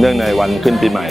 เนื่องในวันขึ้นปีใหม่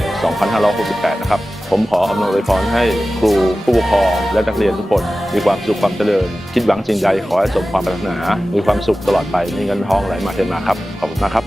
2568 นะครับ ผมขออำนวยพรให้ครูผู้ปกครองและนักเรียนทุกคน มีความสุขความเจริญ คิดหวังสิ่งใดขอให้สมความปรารถนา มีความสุขตลอดไป มีเงินทองไหลมาเทมาครับ ขอบคุณมากครับ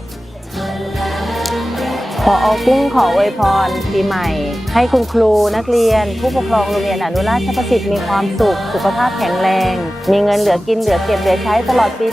พอเอากุ้งขออวยพรปีใหม่ ให้คุณครูนักเรียน ผู้ปกครองโรงเรียนอนุราชประสิทธิ์มีความสุข สุขภาพแข็งแรง มีเงินเหลือกินเหลือเก็บเหลือใช้ตลอดปี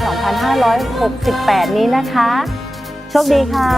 2568 นี้นะคะ โชคดีค่ะ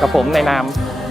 กับผมในนาม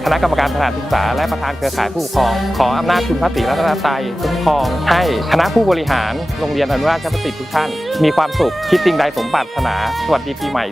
คณะกรรมการสถานศึกษา และประธานเครือข่ายผู้ปกครอง ขออำนาจคุณพระศรีรัตนตรัยคุ้มครอง ให้คณะผู้บริหารโรงเรียนอนุราชประสิทธิ์ทุกท่าน มีความสุข คิดสิ่งใดสมปรารถนา สวัสดีปีใหม่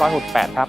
2568 ครับ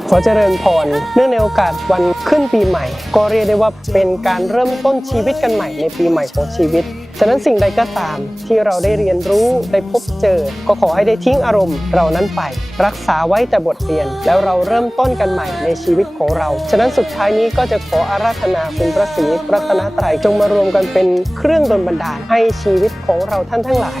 ขอเจริญพร เนื่องในโอกาสวันขึ้นปีใหม่ ก็เรียกได้ว่าเป็นการเริ่มต้นชีวิตกันใหม่ในปีใหม่ของชีวิต ฉะนั้นสิ่งใดก็ตามที่เราได้เรียนรู้ได้พบเจอ ก็ขอให้ได้ทิ้งอารมณ์เรานั้นไป รักษาไว้แต่บทเรียน แล้วเราเริ่มต้นกันใหม่ในชีวิตของเรา ฉะนั้นสุดท้ายนี้ก็จะขออาราธนาคุณพระศรีรัตนตรัยจงมารวมกันเป็นเครื่องดลบันดาลให้ชีวิตของเราท่านทั้งหลาย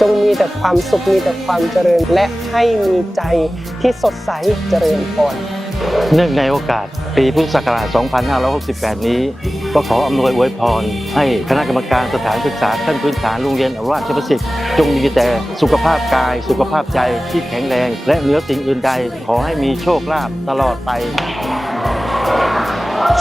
จงมีแต่ความสุขมีแต่ความเจริญ และให้มีใจที่สดใสเจริญพร เนื่องในโอกาสปีพุทธศักราช 2568 นี้ ก็ขออำนวยอวยพร ให้คณะกรรมการสถานศึกษาขั้นพื้นฐานโรงเรียนอนุราชประสิทธิ์จงมีแต่สุขภาพกาย สุขภาพใจที่แข็งแรง และเหนือสิ่งอื่นใด ขอให้มีโชคลาภตลอดไป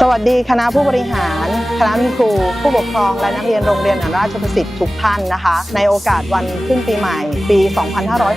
สวัสดีคณะผู้บริหาร คณะครู ผู้ปกครองและนักเรียนโรงเรียนอนุราชประสิทธิ์ทุกท่านนะคะ ในโอกาสวันขึ้นปีใหม่ ปี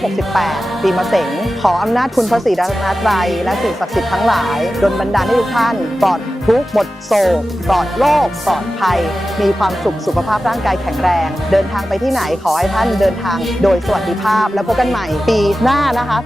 2568 ปีมะเสงขออำนาจคุณพระศรีรัตนตรัยและสิ่งศักดิ์สิทธิ์ทั้งหลายดลบันดาลให้ทุกท่าน ปลอดทุกข์หมดโศกปลอดโรคปลอดภัย มีความสุขสุขภาพร่างกายแข็งแรง เดินทางไปที่ไหนขอให้ท่านเดินทางโดยสวัสดิภาพ แล้วพบกันใหม่ปีหน้านะคะ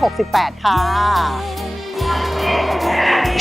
2568 ค่ะ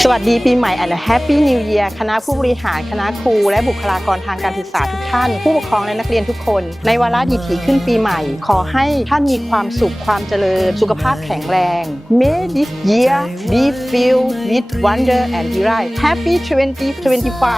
สวัสดีปีใหม่ and Happy New Year คณะผู้บริหารคณะครู และบุคลากรทางการศึกษาทุกท่าน ผู้ปกครองและนักเรียนทุกคน ในวาระดีถีขึ้นปีใหม่ ขอให้ท่านมีความสุขความเจริญ สุขภาพแข็งแรง May this year be filled with wonder and delight Happy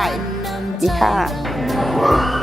2025 ดีค่ะ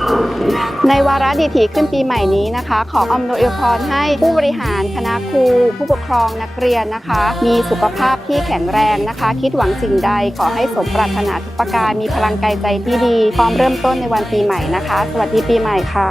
ในวาระดีถีขึ้นปีใหม่นี้นะคะ ขออำนวยอวยพรให้ผู้บริหารคณะครู ผู้ปกครองนักเรียนนะคะ มีสุขภาพที่แข็งแรงนะคะ คิดหวังสิ่งใดขอให้สมปรารถนาทุกประการมีพลังกายใจที่ดี พร้อมเริ่มต้นในวันปีใหม่นะคะ สวัสดีปีใหม่ค่ะ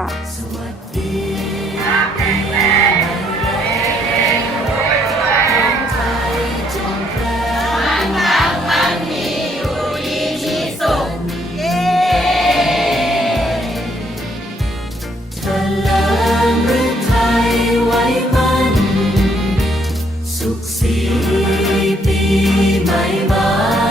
you be my mind.